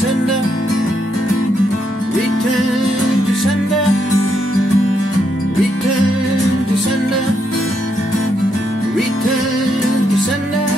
sender. Return to sender. Return to sender. Return to sender.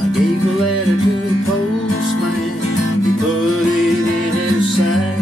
I gave a letter to the postman. He put it in his sack.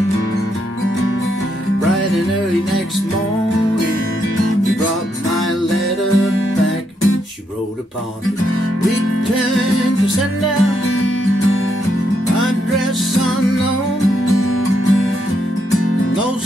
Bright and early next morning, he brought my letter back. She wrote upon it. Return to sender.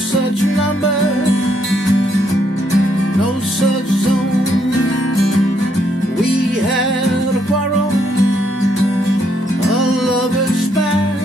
Such number. No such zone. We had a quarrel. A lover's span.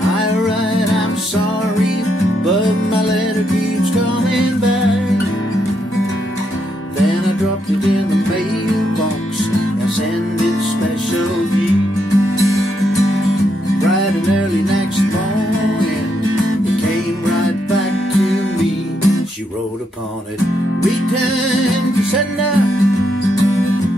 I write, I'm sorry, but my letter keeps coming back. Then I dropped it in the mailbox and sent it special heat. Bright and early next upon it, return to sender, address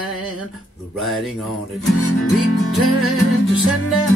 understand the writing on it. Return to sender,